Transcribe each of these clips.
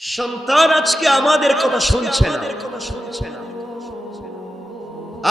সন্তান আজকে আমাদের কথা শুনছে না।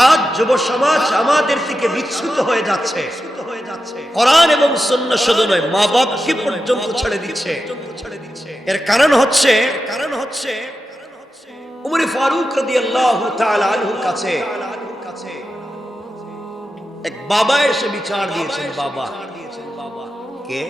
আজ যুব সমাজ আমাদের থেকে বিচ্ছুত হয়ে যাচ্ছে। কোরআন এবং শুধু নয়, মা বাপকে পর্যন্ত ছেড়ে দিচ্ছে। এর কারণ হচ্ছে কারণ হচ্ছে ফারুক কাছে এক বাবা এসে বিচার দিয়েছেন, বাবা। কে?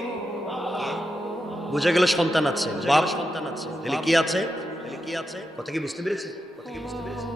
বুঝে গেল সন্তান আছে বাপ সন্তান আছে তাহলে কি আছে? তাহলে কি আছে? কথা কি বুঝতে পেরেছি কথা কি বুঝতে পেরেছি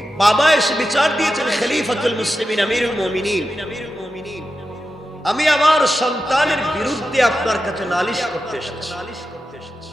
এক বাবা এসে বিচার দিয়েছেন খলিফাতুল মুসলিমিন আমিরুল মুমিনিন। আমিরুল মুমিনিন আমি আমার সন্তানের বিরুদ্ধে আপনার কাছে নালিশ করতে এসেছি। নালিশ করতে এসেছি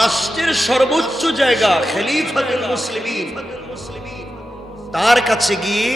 রাষ্ট্রের সর্বোচ্চ জায়গা খলিফাতুল মুসলিমিন। তার কাছে গিয়ে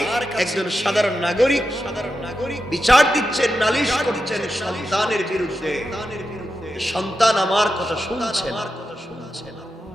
একজন সাধারণ নাগরিক সাধারণ নাগরিক বিচার দিচ্ছেন নালিশ করছেন সন্তানের বিরুদ্ধে। সন্তান আমার কথা শুনছে না।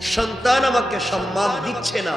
সন্তান আমাকে সম্মান দিচ্ছে না।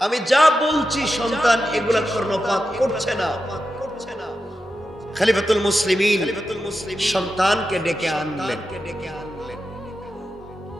আমি যা বলছি সন্তান এগুলা কর্ণপাত করছে না। খলিফাতুল মুসলিমিন সন্তানকে ডেকে আনলেন।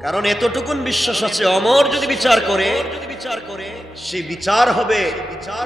কারণ এতটুকুন বিশ্বাস আছে, অমর যদি বিচার করে বিচার করে সেই বিচার হবে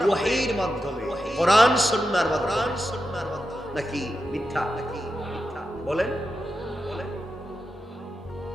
ওয়াহির মাধ্যমে। কোরআন সুন্নাহর মাধ্যমে। নাকি মিথ্যা নাকি মিথ্যা? বলেন।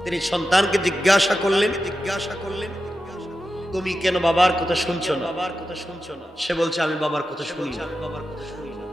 তিনি সন্তানকে জিজ্ঞাসা করলেন জিজ্ঞাসা করলেন, তুমি কেন বাবার কথা শুনছো না? বাবার কথা শুনছো না সে বলছে, আমি বাবার কথা শুনি না। বাবার কথা শুনি না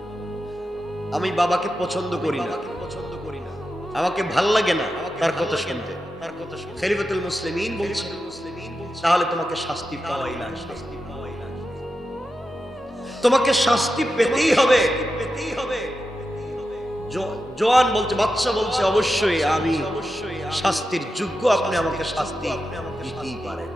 আমি বাবাকে পছন্দ করি না। পছন্দ করি না আমাকে ভালো লাগে না তার কথা শুনতে। তার কথা শুনতে খলিফাতুল মুসলিমিন বলছে, তাহলে তোমাকে শাস্তি পাওয়াই না শাস্তি পাওয়াই না তোমাকে শাস্তি পেতেই হবে। পেতেই হবে জ- জওয়ান বলছে বাচ্চা বলছে, অবশ্যই আমি শাস্তির যোগ্য আপনি আমাকে শাস্তি দিতেই পারেন।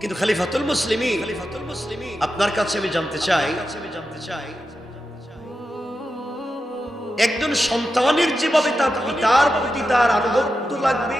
কিন্তু খলিফাতুল মুসলিমি খলিফাতুল মুসলিমি আপনার কাছে আমি জানতে চাই আমি জানতে চাই একজন সন্তানের যেভাবে তার পিতার প্রতি তার আনুগত্য লাগবে,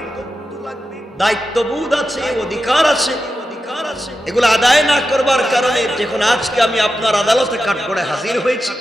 দায়িত্ববোধ আছে, অধিকার আছে অধিকার আছে এগুলো আদায় না করবার কারণে যখন আজকে আমি আপনার আদালতে কাঠ করে হাজির হয়েছি।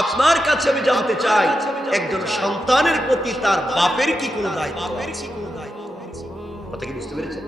আপনার কাছে আমি জানতে চাই, একজন সন্তানের প্রতি তার বাপের কি কোনো দায়িত্ব কি বুঝতে পেরেছেন?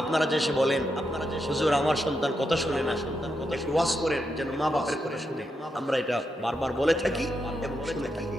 আপনারা যে এসে বলেন আপনারা যে হুজুর, আমার সন্তান কথা শুনে না, সন্তান কথা ওয়াজ করেন, যেন মা বাপের করে শুনে। আমরা এটা বারবার বলে থাকি এবং শুনে থাকি।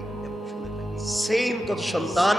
সেম কত সন্তান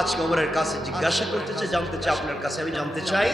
আজকে অমরের কাছে জিজ্ঞাসা করতেছে, জানতে চাই আপনার কাছে আমি জানতে চাই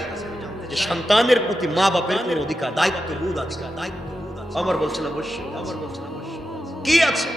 যে সন্তানের প্রতি মা বাপের কোন অধিকার দায়িত্ব বোধ আছে দায়িত্ব আমার বলছেন অবশ্যই আমার বলছেন অবশ্যই। কি আছে?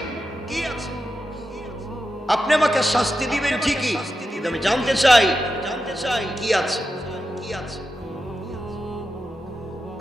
কি আছে? আপনি আমাকে শাস্তি দিবেন ঠিকই কিন্তু আমি জানতে চাই জানতে চাই কি আছে কি আছে।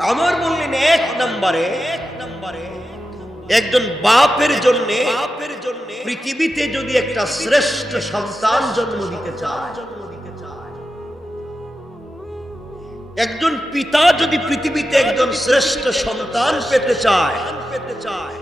আমার বললেন এক নম্বরে এক নম্বরে একজন বাপের জন্য বাপের জন্য পৃথিবীতে যদি একটা শ্রেষ্ঠ সন্তান জন্ম দিতে চায় জন্ম একজন পিতা যদি পৃথিবীতে একজন শ্রেষ্ঠ সন্তান পেতে চায় পেতে চায়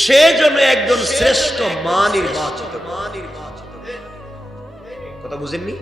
সে যেন একজন শ্রেষ্ঠ মা নির্বাচিত মা নির্বাচিত কথা বুঝেননি?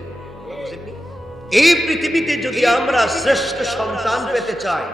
এই পৃথিবীতে যদি আমরা শ্রেষ্ঠ সন্তান পেতে চাই,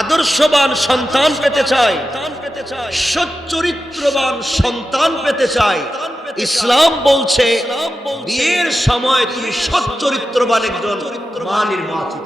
আদর্শবান সন্তান পেতে চাই, সচ্চরিত্রবান সন্তান পেতে চাই ইসলাম বলছে বিয়ের সময় তুমি সচ্চরিত্রবান একজন মা নির্বাচিত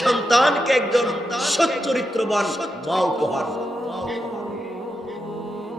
সন্তানকে একজন সচ্চরিত্রবান মা উপহার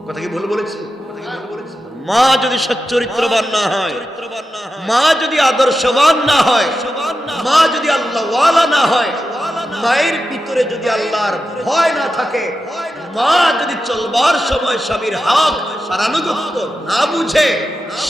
কথা কি ভুল বলেছি? মা যদি সচ্চরিত্রবান না হয় মা যদি আদর্শবান না হয় মা যদি আল্লাহওয়ালা না হয় মায়ের ভিতরে যদি আল্লাহর ভয় না থাকে মা যদি চলবার সময় স্বামীর হাত আর আনুগত্য না বুঝে,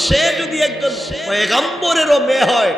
সে যদি একজন পয়গম্বরেরও মেয়ে হয়,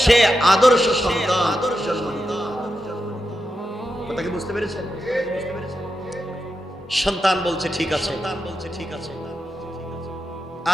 সে আদর্শ সন্তান। কথা কি বুঝতে পেরেছেন? সন্তান বলছে ঠিক আছে। সন্তান বলছে ঠিক আছে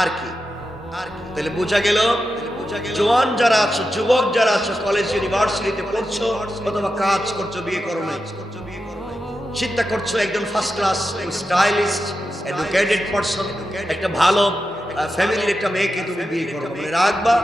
আর কি আর কি? তাহলে বোঝা গেল, জোয়ান যারা আছো, যুবক যারা আছো, কলেজ, ইউনিভার্সিটিতে পড়ছো, অথবা কাজ করছ, বিয়ে করো নাই। চিন্তা করছ একজন first class stylist educated person একটা ভালো ফ্যামিলির একটা মেয়েকে তুমি বিয়ে করো মনে রাখবা?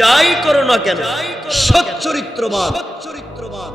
যাই করো না কেন সচ্চরিত্রবান।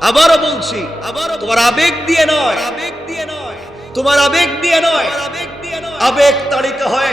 আবারও বলছি আবারও তোমার আবেগ দিয়ে নয় আবেগ দিয়ে নয়। তোমার আবেগ দিয়ে নয় আবেগ দিয়ে নয়। আবেগ তাড়িত হয়।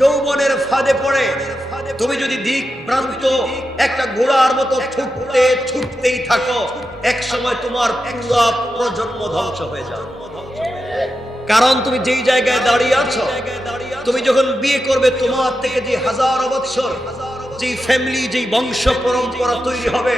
যৌবনের ফাঁদে পড়ে। তুমি যদি দিক ভ্রান্ত একটা ঘোড়ার মতো ছুটতে ছুটতেই থাকো। এক সময় তোমার পুরো প্রজন্ম ধ্বংস হয়ে যাবে। কারণ তুমি যেই জায়গায় দাঁড়িয়ে আছো, তুমি যখন বিয়ে করবে, তোমার থেকে যে হাজার বৎসর যেই ফ্যামিলি যেই বংশ পরম্পরা তৈরি হবে,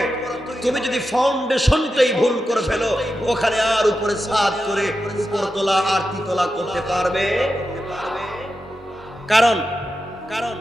তুমি যদি ফাউন্ডেশনটাই ভুল করে ফেলো, ওখানে আর উপরে ছাদ করে, উপর তোলা আর তিতলা করতে পারবে? কারণ কারণ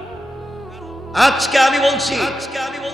আজকে আমি বলছি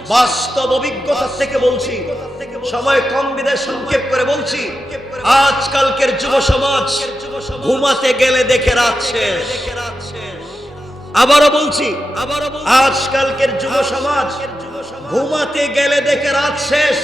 বাস্তব অভিজ্ঞতা থেকে বলছি সময় কম বিদায় সংক্ষেপ করে বলছি আজকালকের যুব সমাজ ঘুমাতে গেলে দেখে রাত শেষ। আবারও বলছি আবারও আজকালকের যুব সমাজ ঘুমাতে গেলে দেখে রাত শেষ।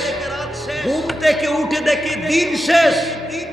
ঘুম থেকে উঠে দেখে দিন শেষ।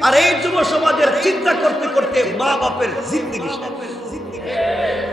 আর এই যুব সমাজের চিন্তা করতে করতে মা বাপের জিন্দগি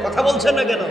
কথা বলছেন না কেন?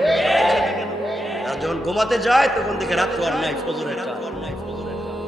যখন ঘুমাতে যায়, তখন দেখে রাত আর নাই, ফজরের।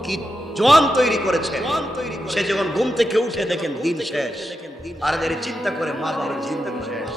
কি জন তৈরি করেছে। সে যখন ঘুম থেকে উঠে দেখেন দিন শেষ। আর চিন্তা করে মা বাবার জিন্দগি শেষ।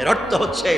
এর অর্থ হচ্ছে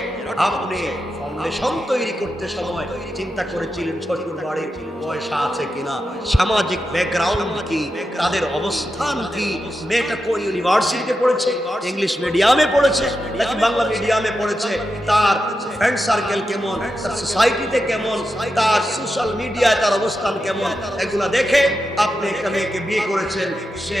আপনি ফাউন্ডেশন তৈরি করতে সময় চিন্তা করেছিলেন শ্বশুর বাড়ির পয়সা আছে কিনা সামাজিক ব্যাকগ্রাউন্ড কি তাদের অবস্থান কি মেয়েটা কোন ইউনিভার্সিটিতে পড়েছে ইংলিশ মিডিয়ামে পড়েছে নাকি বাংলা মিডিয়ামে পড়েছে তার ফ্রেন্ড সার্কেল কেমন তার সোসাইটিতে কেমন তার সোশ্যাল মিডিয়ায় তার অবস্থান কেমন এগুলা দেখে আপনি একটা মেয়েকে বিয়ে করেছেন সে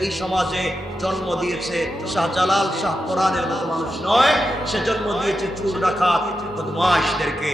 এই সমাজে জন্ম দিয়েছে শাহজালাল শাহ কোরআনের মতো মানুষ নয়, সে জন্ম দিয়েছে চুল রাখা বদমাশদেরকে।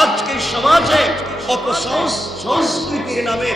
আজকে সমাজে সংস্কৃতির নামে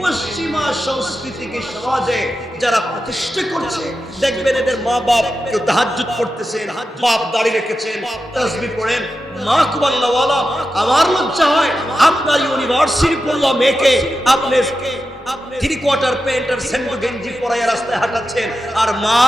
পশ্চিমা সংস্কৃতিকে সমাজে যারা প্রতিষ্ঠা করছে, দেখবেন এদের মা বাপ কেউ তাহাজ্জুদ করতেছেন বাপ দাঁড়িয়ে রেখেছেন, তাসবি পড়েন। মা কুবাল্লাওয়ালা আমার লজ্জা হয় আপনার ইউনিভার্সিটি পড়ল মেয়েকে আপনি থ্রি কোয়ার্টার প্যান্ট আর স্যান্ডো গেঞ্জি পরাইয়া রাস্তায় হাঁটাচ্ছেন। আর মা,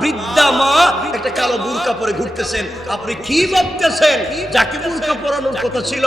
বৃদ্ধা মা, একটা কালো বুরকা পরে ঘুরতেছেন। আপনি কি ভাবতেছেন? যাকে বুরকা পরানোর কথা ছিল,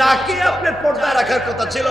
যাকে আপনি পর্দায় রাখার কথা ছিল,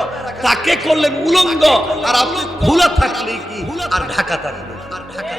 তাকে করলেন উলঙ্গ। আর আপনি খোলা থাকলে কি? আর ঢাকা থাকলে আর ঢাকা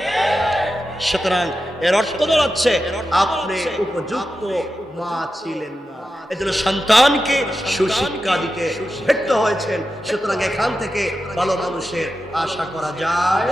সুতরাং এর অর্থ দাঁড়াচ্ছে আপনি উপযুক্ত মা ছিলেন না। এজন্য সন্তানকে সুশিক্ষা দিতে ব্যক্ত হয়েছেন। সুতরাং এখান থেকে ভালো মানুষের আশা করা যায়।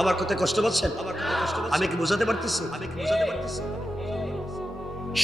আমার কথা কষ্ট পাচ্ছেন? আমি কি বোঝাতে পারতেছি আমি কি বোঝাতে পারতেছি?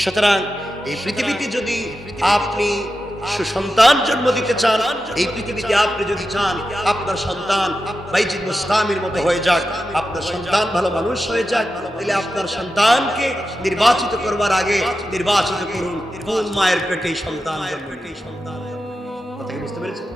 সুতরাং এই পৃথিবীতে যদি আপনি সুসন্তান জন্ম দিতে চান, এই পৃথিবীতে আপনি যদি চান, আপনার সন্তান বাইজিদ মুস্তামির মতো হয়ে যাক, আপনার সন্তান ভালো মানুষ হয়ে যাক, তাহলে আপনার সন্তানকে নির্বাচিত করবার আগে নির্বাচিত করুন, কোন মায়ের পেটে সন্তান পেটে সন্তান কথা বুঝতে পেরেছেন?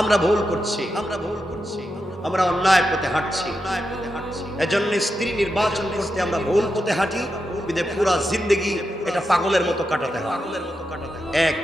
আমরা ভুল করছি, আমরা ভুল করছি আমরা অন্যায় পথে হাঁটছি অন্যায় পথে হাঁটছি, এজন্য স্ত্রী নির্বাচন করতে আমরা ভুল পথে হাঁটি বিদে পুরা জিন্দগি এটা পাগলের মতো কাটাতে হয় পাগলের মতো কাটাতে। এক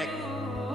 এক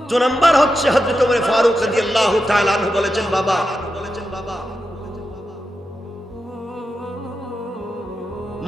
দু নাম্বার হচ্ছে হযরত ওমর ফারুক রাদিয়াল্লাহু তাআলা আনহু বলেছেন, বাবা বলেছেন বাবা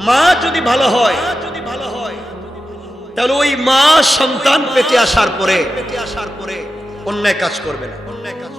মা যদি ভালো হয় যদি ভালো হয় তাহলে ওই মা সন্তান পেতে আসার পরে পেতে আসার পরে অন্যায় কাজ করবে না অন্যায় কাজ